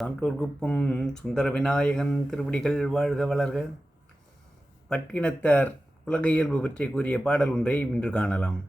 சான்றோர்குப்பும் சுந்தர விநாயகன் திருவடிகள் வாழ்க வளர்க. பட்டினத்தார் உலக இயல்பு பற்றி கூறிய பாடல் ஒன்றை இன்று காணலாம்.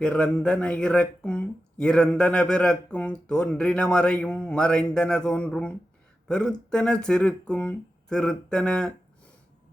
பிறந்தன இறக்கும் இறந்தன பிறக்கும் தோன்றின மறையும் மறைந்தன தோன்றும் பெருத்தன சிறுக்கும் சிறுத்தன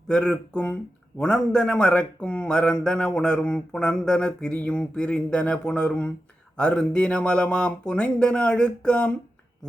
பெருக்கும் உணர்ந்தன மறக்கும் மறந்தன உணரும் புணர்ந்தன பிரியும் பிரிந்தன புணரும் அருந்தின மலமாம் புனைந்தன அழுக்காம்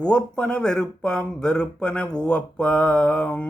உவப்பன வெறுப்பாம் வெறுப்பன உவப்பாம்.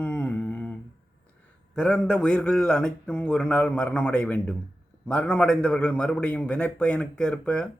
பிறந்த உயிர்கள் அனைத்தும் ஒரு நாள் மரணமடைய வேண்டும். மரணமடைந்தவர்கள் மறுபடியும் வினைப்பயனுக்கேற்ப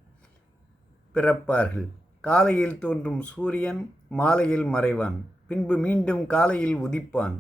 பிறப்பார்கள். காலையில் தோன்றும் சூரியன் மாலையில் மறைவான். பின்பு மீண்டும் காலையில் உதிப்பான்.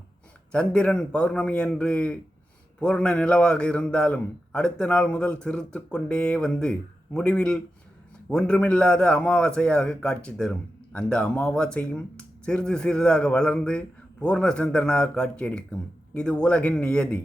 சந்திரன் பௌர்ணமி என்று பூர்ண நிலவாக இருந்தாலும் அடுத்த நாள் முதல் சிரித்து கொண்டே வந்து முடிவில் ஒன்றுமில்லாத அமாவாசையாக காட்சி தரும். அந்த அமாவாசையும் சிறிது சிறிதாக வளர்ந்து பூர்ணச்சந்திரனாக காட்சியளிக்கும். இது உலகின் நியதி.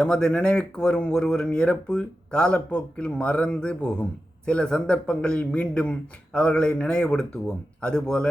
எமது நினைவுக்கு வரும் ஒருவரின் இறப்பு காலப்போக்கில் மறந்து போகும். சில சந்தர்ப்பங்களில் மீண்டும் அவர்களை நினைவுபடுத்துவோம். அதுபோல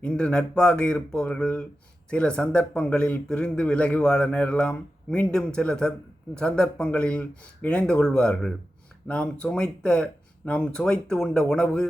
இன்று நட்பாக இருப்பவர்கள் சில சந்தர்ப்பங்களில் பிரிந்து விலகி வாழ நேரலாம். மீண்டும் சில சந்தர்ப்பங்களில் இணைந்து கொள்வார்கள். நாம் சுமைத்த நாம் சுவைத்து உண்ட உணவு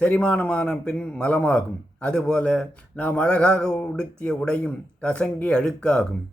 செரிமானமான பின் மலமாகும். அதுபோல நாம் அழகாக உடுத்திய உடையும் கசங்கி அழுக்காகும்.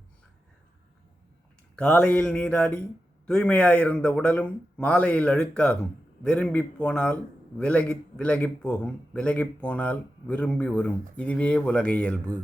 காலையில் நீராடி தூய்மையாயிருந்த உடலும் மாலையில் அழுக்காகும். விரும்பி போனால் விலகி விலகிப் போகும். விலகிப் போனால் விரும்பி வரும். இதுவே உலக இயல்பு.